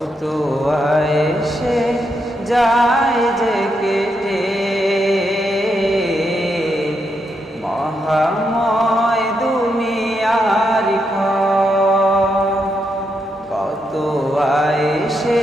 তো এসে যায় যে কেটে মহাময় দুনিয়ার। কত এসে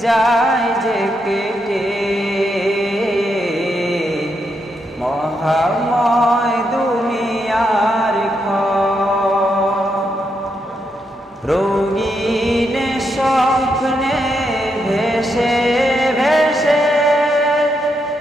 যায় যে কেটে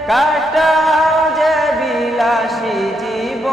কাটাও যে বিলাসী জীব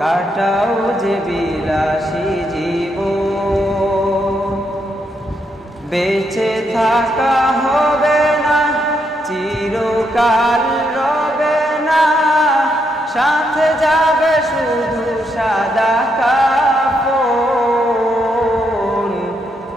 কাটাও যে বিলাসী জীব বেঁচে থাকা হবে না, চিরকাল রবে না। সাথে যাবে শুধু সাদা কাপড়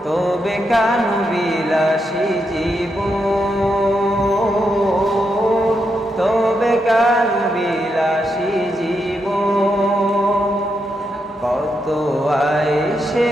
তবে কেন কেন বিলাসী জীব কত আইসে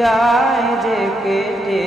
যায় যে কেটে।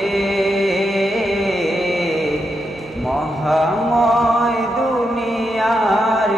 মহাময় দুনিয়ার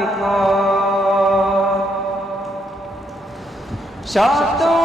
শত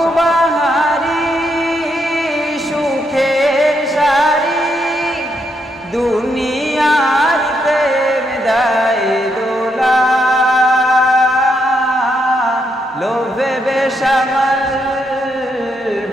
লোভে বেশামাল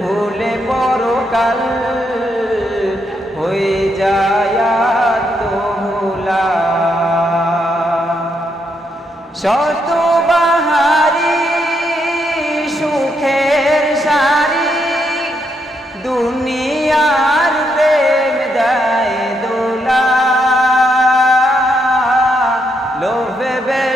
ভুলে পরকাল হয়ে যায় তো ভোলা শত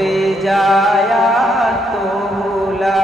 হয়ে তোলা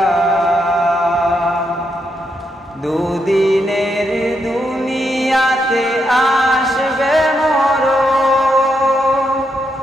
দুদিনের দুনিয়াতে আসবে মর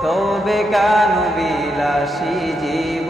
তবে কেন বিলাসী জীব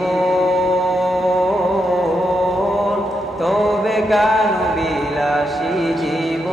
তবে কেন বিলাসী জীব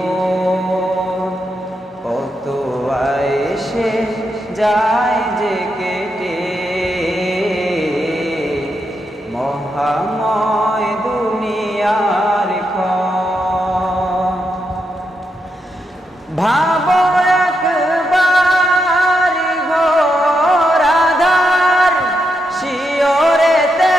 কত আয়েসে যায় যে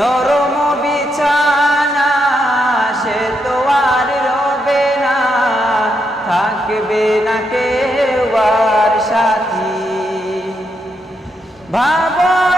নরম বিছানা সে তো আর রবে না। থাকবে না কেউ আর সাথী। ভাবো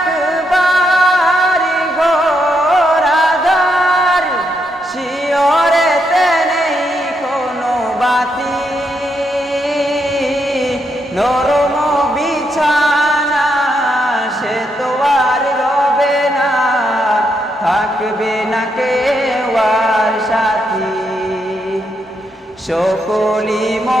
সকলি মহাময়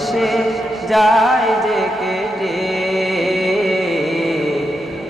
আয়েসে যায় যে কেটে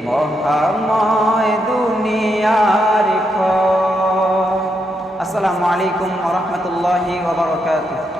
মহাময় দুনিয়ার খ আসসালামু আলাইকুম ওরহমতুল্লাহি ওবরকাতুহ